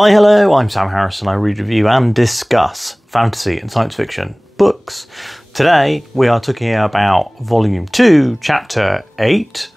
Hi, hello, I'm Sam Harrison. I read, review and discuss fantasy and science fiction books. Today we are talking about Volume 2, Chapter 8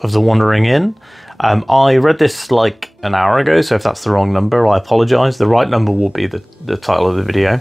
of The Wandering Inn. Um, I read this like an hour ago, so if that's the wrong number, I apologise. The right number will be the, the title of the video.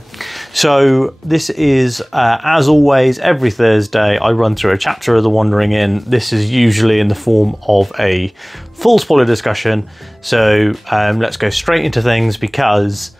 So this is, uh, as always, every Thursday I run through a chapter of The Wandering Inn. This is usually in the form of a full spoiler discussion. So um, let's go straight into things because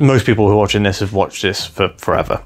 most people who are watching this have watched this for forever.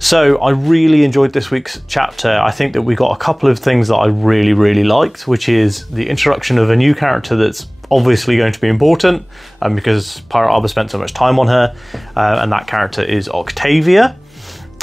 So I really enjoyed this week's chapter. I think that we got a couple of things that I really, really liked, which is the introduction of a new character that's obviously going to be important um, because pirateaba spent so much time on her, uh, and that character is Octavia.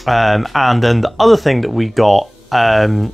Um, and then the other thing that we got um,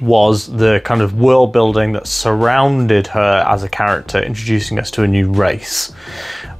was the kind of world building that surrounded her as a character, introducing us to a new race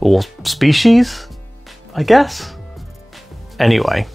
or species, I guess. Anyway,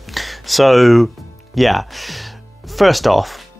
so yeah, first off,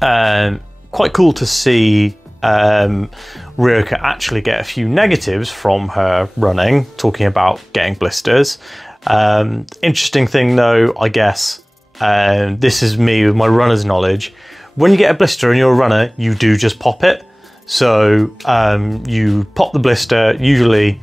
um, quite cool to see um, Ryoka actually get a few negatives from her running, talking about getting blisters. Um, interesting thing though, I guess, uh, this is me with my runner's knowledge. When you get a blister and you're a runner, you do just pop it. So um, you pop the blister, usually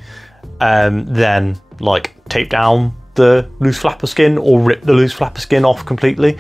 um, then like tape down the loose flapper skin or rip the loose flapper skin off completely.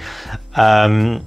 Um,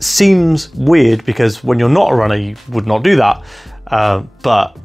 seems weird because when you're not a runner, you would not do that. Uh, but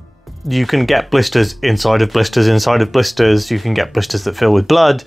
you can get blisters inside of blisters inside of blisters. You can get blisters that fill with blood.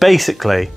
Basically,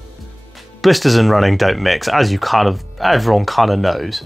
blisters and running don't mix, as you kind of everyone kind of knows.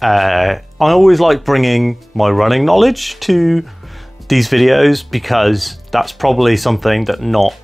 Uh, I always like bringing my running knowledge to these videos because that's probably something that not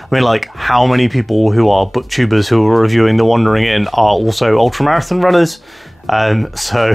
I mean, like, how many people who are booktubers who are reviewing The Wandering Inn are also ultramarathon runners? Um, so,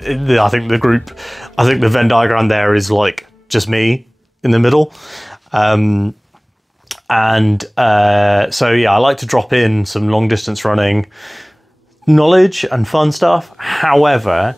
I think the group, I think the Venn diagram there is like just me in the middle. Um, and uh, so, yeah, I like to drop in some long distance running knowledge and fun stuff. However,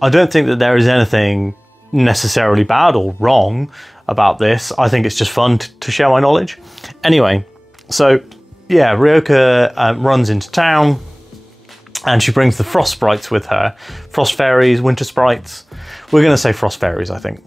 I don't think that there is anything necessarily bad or wrong about this. I think it's just fun to share my knowledge. Anyway, so yeah, Ryoka um, runs into town and she brings the frost sprites with her. Frost fairies, winter sprites. We're going to say frost fairies, I think.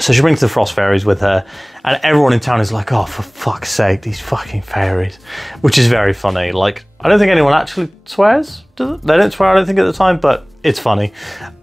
So she brings the frost fairies with her, and everyone in town is like, oh, for fuck's sake, these fucking fairies. Which is very funny. Like, I don't think anyone actually swears. They don't swear, I don't think, at the time, but it's funny.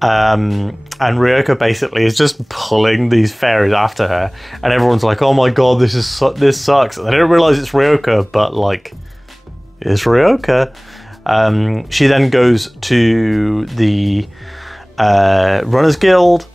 Um, and Ryoka basically is just pulling these fairies after her, and everyone's like, "Oh my god, this is su this sucks." And they don't realize it's Ryoka, but like, it's Ryoka. Um, she then goes to the uh, Runners Guild.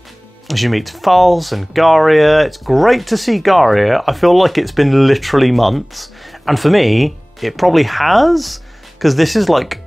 She meets Fals and Garia. It's great to see Garia. I feel like it's been literally months, and for me, it probably has because this is like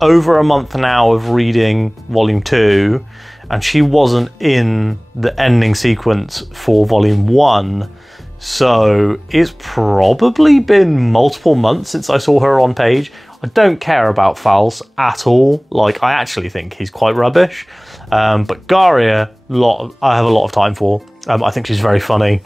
over a month now of reading volume two, and she wasn't in the ending sequence for volume one. So it's probably been multiple months since I saw her on page. I don't care about Fals at all. Like, I actually think he's quite rubbish. Um, but Garia, lot I have a lot of time for. Um, I think she's very funny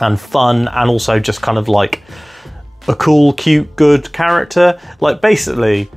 and fun, and also just kind of like a cool, cute, good character. Like, basically,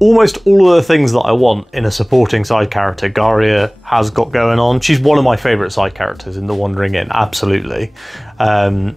almost all of the things that I want in a supporting side character, Garia has got going on. She's one of my favourite side characters in The Wandering Inn, absolutely. Um,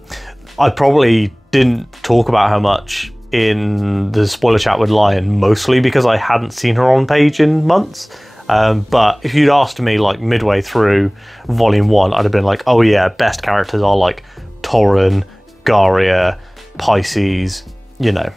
I probably didn't talk about her much in the spoiler chat with Lion, mostly because I hadn't seen her on page in months. Um, but if you'd asked me like midway through volume one, I'd have been like, oh yeah, best characters are like Toren, Garia, Pisces, you know.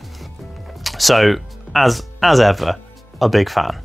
So as as ever, a big fan.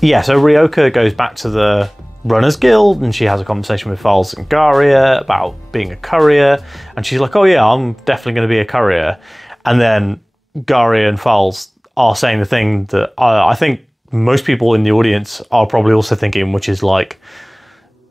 Yeah, so Ryoka goes back to the Runners Guild and she has a conversation with Fals and Garia about being a courier. And she's like, oh yeah, I'm definitely going to be a courier. And then Garia and Fals are saying the thing that I think most people in the audience are probably also thinking, which is like,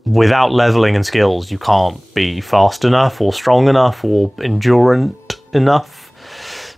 without leveling and skills, you can't be fast enough or strong enough or endurant enough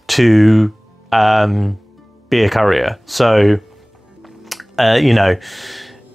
to um, be a courier. So, uh, you know,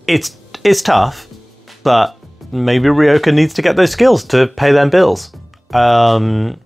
it's it's tough. but maybe Ryoka needs to get those skills to pay them bills. Um,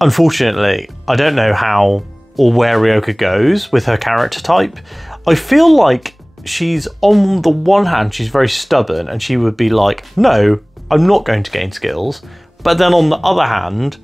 unfortunately, I don't know how or where Ryoka goes with her character type. I feel like she's on the one hand, she's very stubborn and she would be like, no, I'm not going to gain skills. But then on the other hand,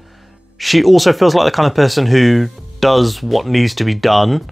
she also feels like the kind of person who does what needs to be done.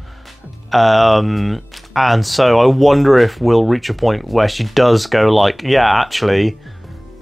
Um, and so I wonder if we'll reach a point where she does go like, yeah, actually,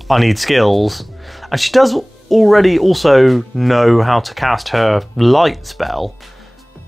I need skills. And she does already also know how to cast her light spell,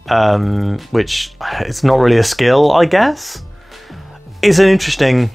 um, which it's not really a skill, I guess. It's an interesting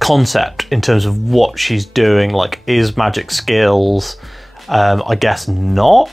concept in terms of what she's doing. Like, is magic skills? Um, I guess not.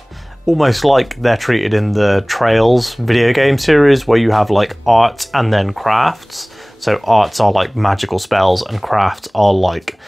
Almost like they're treated in the Trails video game series where you have like arts and then crafts. So arts are like magical spells and crafts are like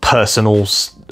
personal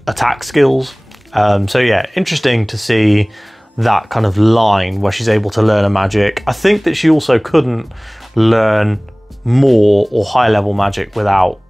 attack skills. Um, so yeah, interesting to see that kind of line where she's able to learn a magic. I think that she also couldn't learn more or high level magic without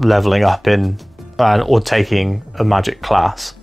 leveling up in uh, or taking a magic class.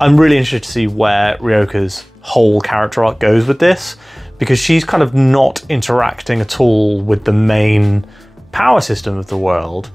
I'm really interested to see where Ryoka's whole character arc goes with this because she's kind of not interacting at all with the main power system of the world.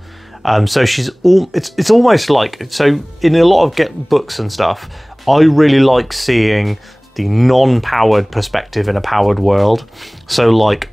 Um, so she's all it's it's almost like so in a lot of get books and stuff. I really like seeing the non-powered perspective in a powered world. So like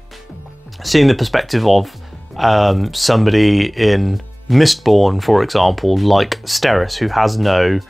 seeing the perspective of um, somebody in Mistborn, for example, like Steris, who has no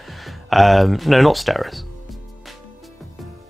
um, no, not Steris.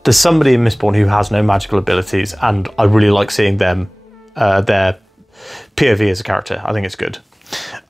There's somebody in Mistborn who has no magical abilities, and I really like seeing them, uh, their POV as a character. I think it's good.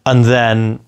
And then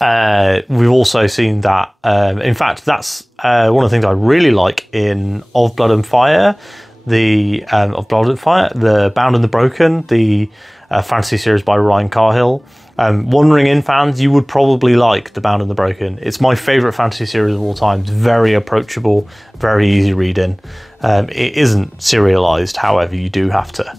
uh, we've also seen that. Um, in fact, that's uh, one of the things I really like in Of Blood and Fire, the um, Of Blood and Fire, the Bound and the Broken, the uh, fantasy series by Ryan Cahill. Um, Wandering Inn fans, you would probably like The Bound and the Broken. It's my favourite fantasy series of all time. Very approachable, very easy reading. Um, it isn't serialised, however, you do have to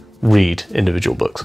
read individual books.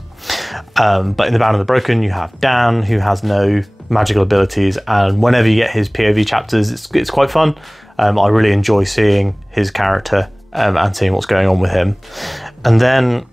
Um, but in The Bound and the Broken, you have Dan, who has no magical abilities, and whenever you get his POV chapters, it's, it's quite fun. Um, I really enjoy seeing his character um, and seeing what's going on with him. And then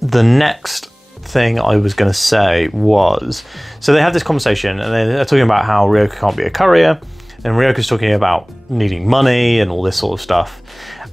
the next thing I was going to say was so they have this conversation and they're talking about how Ryoka can't be a courier, and Ryoka's talking about needing money and all this sort of stuff,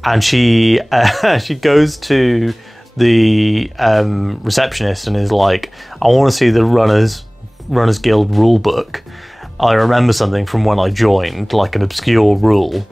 and she uh, she goes to the um, receptionist and is like, "I want to see the runners runners guild rule book." I remember something from when I joined, like an obscure rule,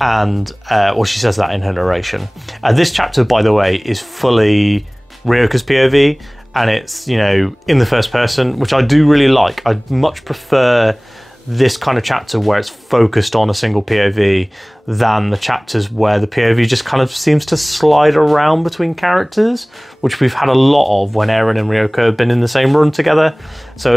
and uh, well, she says that in her narration. Uh, this chapter, by the way, is fully Ryoka's POV, and it's you know in the first person, which I do really like. I much prefer this kind of chapter where it's focused on a single POV than the chapters where the POV just kind of seems to slide around between characters, which we've had a lot of when Erin and Ryoka have been in the same run together. So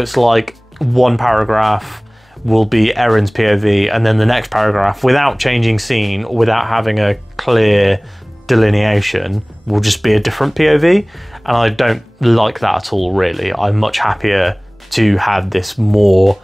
it's like one paragraph will be Erin's POV, and then the next paragraph, without changing scene or without having a clear delineation will just be a different POV. And I don't like that at all, really. I'm much happier to have this more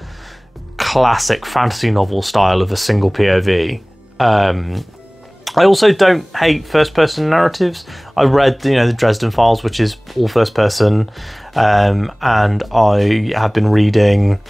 classic fantasy novel style of a single POV. Um, I also don't hate first person narratives. I read, you know, the Dresden Files, which is all first person, um, and I have been reading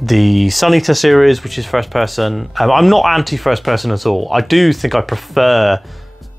the Sun Eater series, which is first person. Um, I'm not anti first person at all. I do think I prefer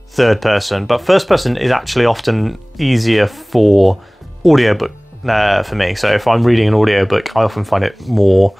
third person, but first person is actually often easier for audiobook uh, for me. So if I'm reading an audiobook, I often find it more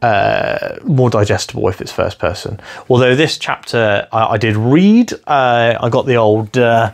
uh, more digestible if it's first person. Although this chapter I, I did read, uh, I got the old uh,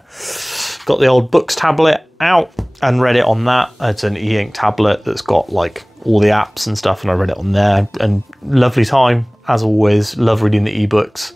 got the old Boox tablet out and read it on that. It's an e-ink tablet that's got like all the apps and stuff, and I read it on there. And lovely time as always. Love reading the ebooks.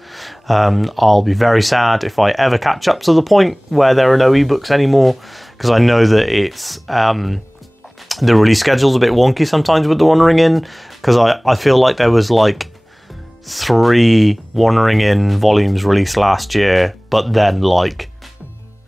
Um, I'll be very sad if I ever catch up to the point where there are no ebooks anymore, because I know that it's um, the release schedule's a bit wonky sometimes with the Wandering Inn, because I, I feel like there was like three Wandering Inn volumes released last year, but then like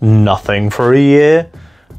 nothing for a year.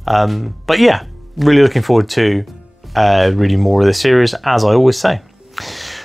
Um, but yeah, really looking forward to uh, reading more of the series, as I always say.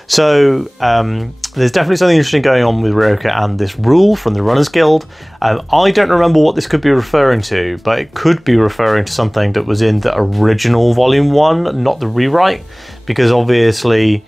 So um, there's definitely something interesting going on with Ryoka and this rule from the Runners Guild. Um, I don't remember what this could be referring to, but it could be referring to something that was in the original Volume 1, not the rewrite, because obviously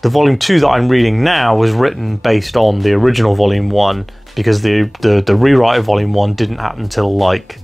the Volume 2 that I'm reading now was written based on the original Volume 1, because the, the, the rewrite of Volume 1 didn't happen until like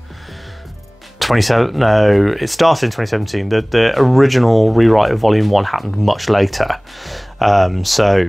27 no it started in 2017 the, the original rewrite of volume 1 happened much later um, so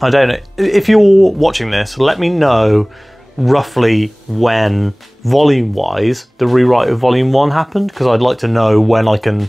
i don't know. If you're watching this let me know roughly when volume wise the rewrite of volume 1 happened because i'd like to know when i can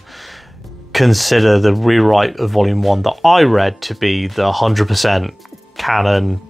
consider the rewrite of volume 1 that i read to be the 100% canon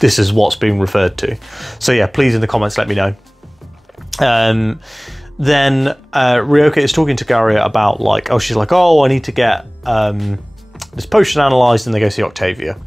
this is what's being referred to. So yeah please in the comments let me know. Um, then uh, Ryoka is talking to Garia about like, oh, she's like, oh, I need to get um, this potion analyzed, and they go see Octavia.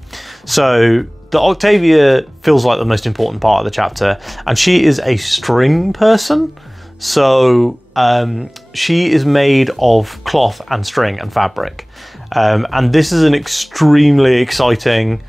So the Octavia feels like the most important part of the chapter, and she is a string person. So um, she is made of cloth and string and fabric, um, and this is an extremely exciting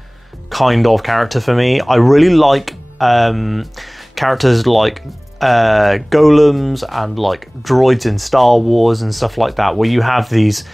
kind of character for me. I really like um, characters like uh, golems and like droids in Star Wars and stuff like that, where you have these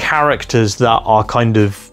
characters that are kind of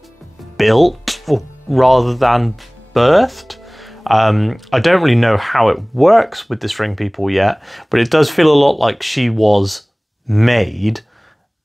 built rather than birthed. Um, I don't really know how it works with the string people yet, but it does feel a lot like she was made,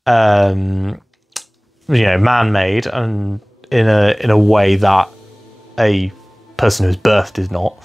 um, you know, man-made, and in a in a way that a person who's birthed is not.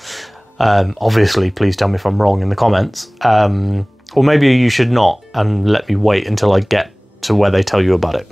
Um, obviously, please tell me if I'm wrong in the comments. Um, or maybe you should not and let me wait until I get to where they tell you about it.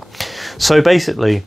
So basically,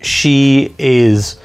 she is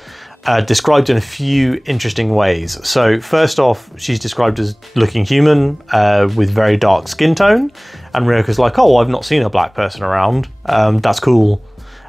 uh, described in a few interesting ways. So first off, she's described as looking human uh, with very dark skin tone. And Ryoka's like, oh, I've not seen a black person around. Um, that's cool.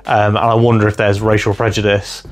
Um, and I wonder if there's racial prejudice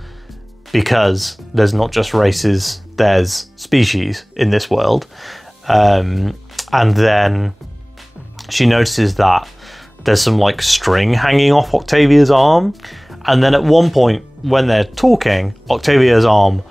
because there's not just races, there's species in this world. Um, and then she notices that there's some like string hanging off Octavia's arm. And then at one point, when they're talking, Octavia's arm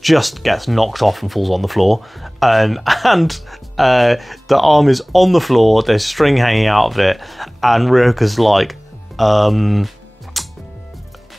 just gets knocked off and falls on the floor. Um, and uh, the arm is on the floor, there's string hanging out of it, and Ryoka's like, um,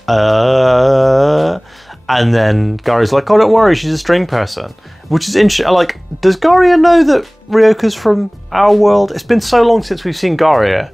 uh, and then Garia's like, oh, don't worry, she's a string person. Which is interesting. Like, does Garia know that Ryoka's from our world? It's been so long since we've seen Garia.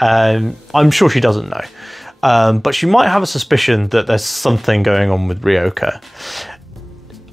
Um, I'm sure she doesn't know. Um, but she might have a suspicion that there's something going on with Ryoka.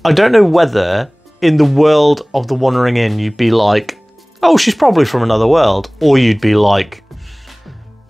I don't know whether in the world of the Wandering Inn you'd be like, oh, she's probably from another world. Or you'd be like,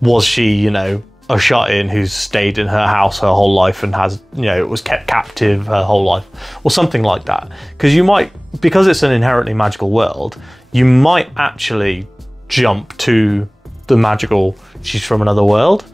was she, you know, a shut-in who's stayed in her house her whole life and has you know it was kept captive her whole life or something like that because you might because it's an inherently magical world you might actually jump to the magical she's from another world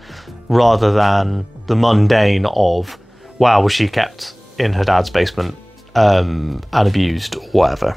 rather than the mundane of wow was she kept in her dad's basement um, and abused or whatever.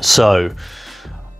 So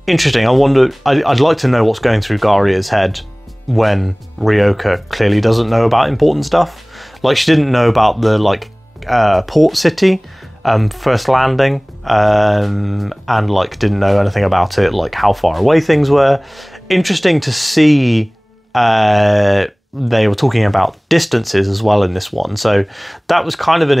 interesting. I wonder I'd, I'd like to know what's going through garia's head when Ryoka clearly doesn't know about important stuff. Like she didn't know about the like uh, port city um, first landing um, and like didn't know anything about it, like how far away things were. Interesting to see uh, they were talking about distances as well in this one. So that was kind of an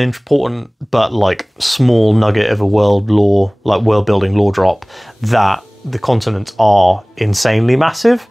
important but like small nugget of a world lore, like world building lore drop that the continents are insanely massive.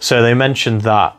So they mentioned that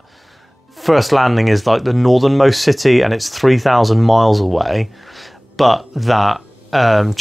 First Landing is like the northernmost city and it's 3,000 miles away, but that um,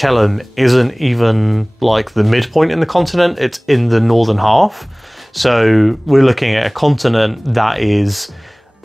isn't even like the midpoint in the continent, it's in the northern half. So we're looking at a continent that is,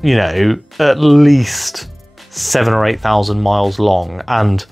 you know, at least seven or 8,000 miles long. And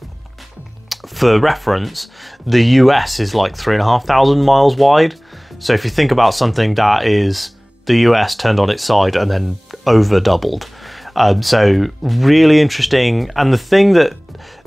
for reference, the US is like three and a half thousand miles wide. So if you think about something that is the US turned on its side and then over doubled. Um, so really interesting. And the thing that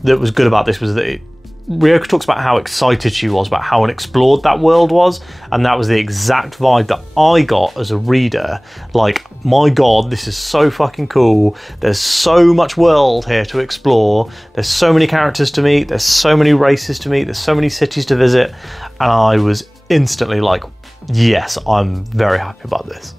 that was good about this was that it, Ryoka talks about how excited she was about how unexplored that world was, and that was the exact vibe that I got as a reader. Like, my god, this is so fucking cool. There's so much world here to explore. There's so many characters to meet. There's so many races to meet. There's so many cities to visit, and I was instantly like, yes, I'm very happy about this.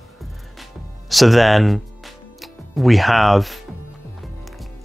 So then we have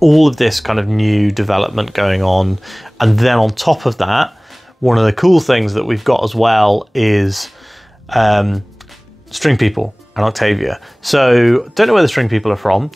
all of this kind of new development going on. And then on top of that, one of the cool things that we've got as well is um, string people and Octavia. So don't know where the string people are from,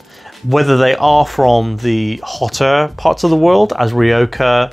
whether they are from the hotter parts of the world, as Ryoka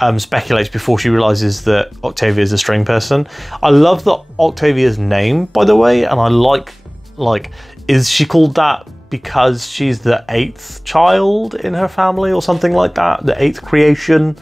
um, speculates before she realizes that Octavia is a string person. I love the Octavia's name, by the way, and I like, like, is she called that because she's the eighth child in her family or something like that, the eighth creation.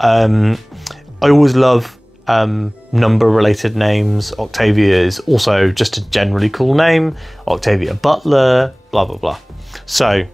Um, I always love um, number related names. Octavia is also just a generally cool name. Octavia Butler, blah, blah, blah. So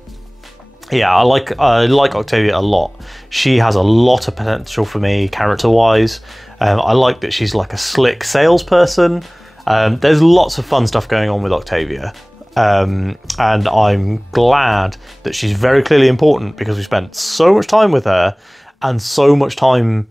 yeah, I like I like Octavia a lot. She has a lot of potential for me character wise. Um, I like that she's like a slick salesperson. Um, there's lots of fun stuff going on with Octavia. Um, and I'm glad that she's very clearly important because we spent so much time with her and so much time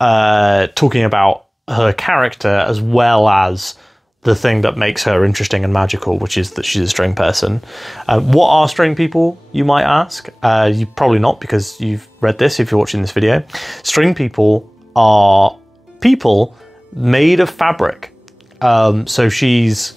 uh, talking about her character as well as the thing that makes her interesting and magical, which is that she's a string person. Uh, what are string people, you might ask? Uh, you probably not because you've read this if you're watching this video. String people are people made of fabric. Um, so she's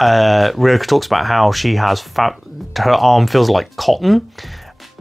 uh, Ryoka talks about how she has her arm feels like cotton,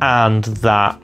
and that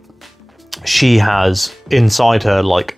she has inside her like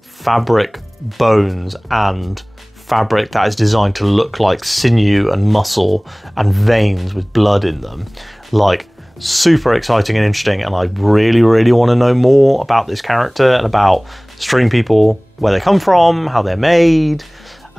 fabric bones and fabric that is designed to look like sinew and muscle and veins with blood in them. Like super exciting and interesting, and I really, really want to know more about this character and about string people, where they come from, how they're made.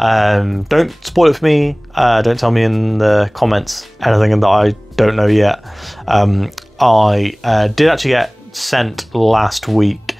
Um, don't spoil it for me. Uh, don't tell me in the comments anything that I don't know yet. Um, I uh, did actually get sent last week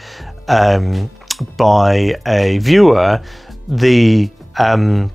um, by a viewer the um,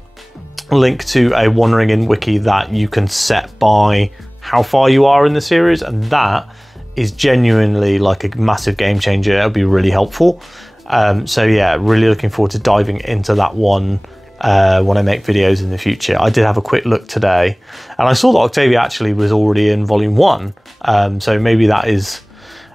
link to a Wandering Inn wiki that you can set by how far you are in the series, and that is genuinely like a massive game changer. It'll be really helpful. Um, so yeah, really looking forward to diving into that one uh, when I make videos in the future. I did have a quick look today and I saw that Octavia actually was already in volume one. Um, so maybe that is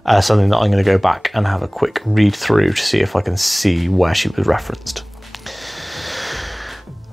uh, something that I'm going to go back and have a quick read through to see if I can see where she was referenced.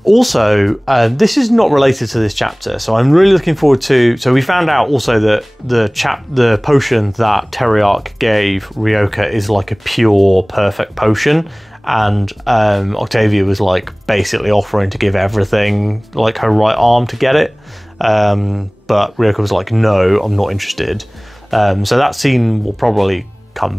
Also, uh, this is not related to this chapter, so I'm really looking forward to. So we found out also that the chap, the potion that Teriarch gave Ryoka is like a pure, perfect potion, and um, Octavia was like basically offering to give everything, like her right arm to get it. Um, but Ryoka was like, no, I'm not interested. Um, so that scene will probably come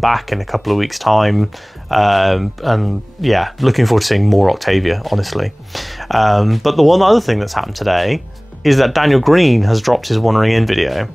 back in a couple of weeks' time. Um, and yeah, looking forward to seeing more Octavia, honestly. Um, but the one other thing that's happened today is that Daniel Greene has dropped his Wandering Inn video.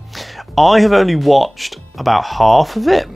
I have only watched about half of it,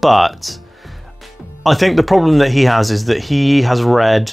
but I think the problem that he has is that he has read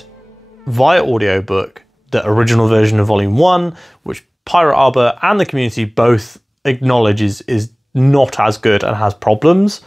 via audiobook the original version of Volume 1, which pirateaba and the community both acknowledge is, not as good and has problems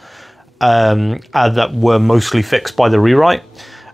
um, and that were mostly fixed by the rewrite.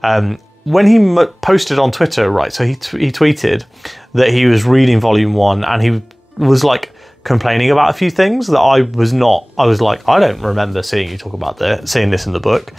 Um, when he posted on Twitter, right, so he, he tweeted that he was reading Volume 1 and he was like, complaining about a few things that I was not. I was like, I don't remember seeing you talk about this, seeing this in the book.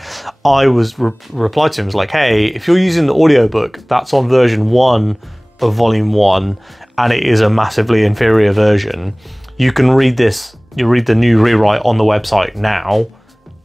I was re- replied to him was like, hey, if you're using the audiobook, that's on version one of volume one, and it is a massively inferior version. You can read this. You read the new rewrite on the website now.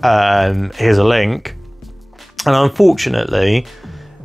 Um, here's a link. And unfortunately,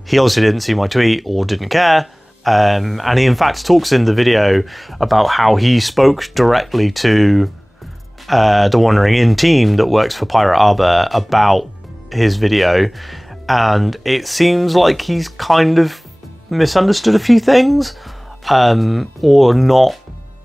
he obviously didn't see my tweet or didn't care. Um, and he, in fact, talks in the video about how he spoke directly to uh, the Wandering Inn team that works for pirateaba about his video. And it seems like he's kind of misunderstood a few things um, or not,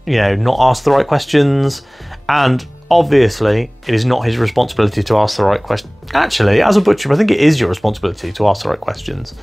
you know, not asked the right questions. And Obviously, it is not his responsibility to ask the right question. Actually, as a butcher, I think it is your responsibility to ask the right questions.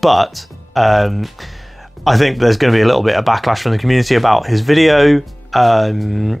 But um, I think there's going to be a little bit of backlash from the community about his video. Um,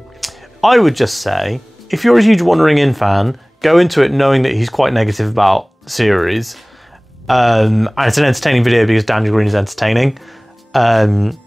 I would just say, if you're a huge Wandering Inn fan, go into it knowing that he's quite negative about series. Um, and it's an entertaining video because Daniel Greene is entertaining. Um,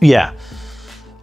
yeah,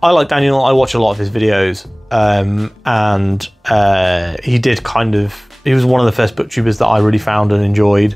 I like Daniel. I watch a lot of his videos, um, and uh, he did kind of. He was one of the first booktubers that I really found and enjoyed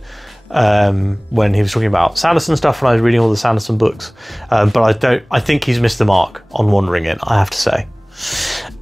um, when he was talking about Sanderson stuff, when I was reading all the Sanderson books. Um, but I don't. I think he's missed the mark on Wandering Inn. I have to say.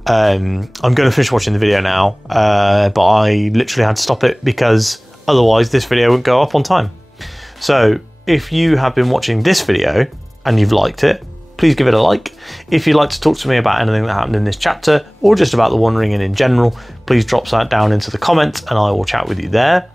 Um, I'm going to finish watching the video now, uh, but I literally had to stop it because otherwise this video wouldn't go up on time. So if you have been watching this video and you've liked it, please give it a like. If you'd like to talk to me about anything that happened in this chapter or just about the Wandering Inn in general, please drop that down into the comments and I will chat with you there.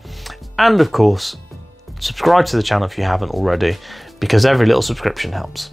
And of course, subscribe to the channel if you haven't already, because every little subscription helps.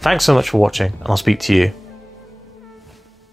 Thanks so much for watching, and I'll speak to you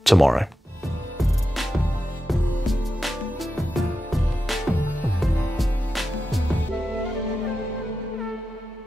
tomorrow.